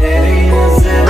Deli yazılı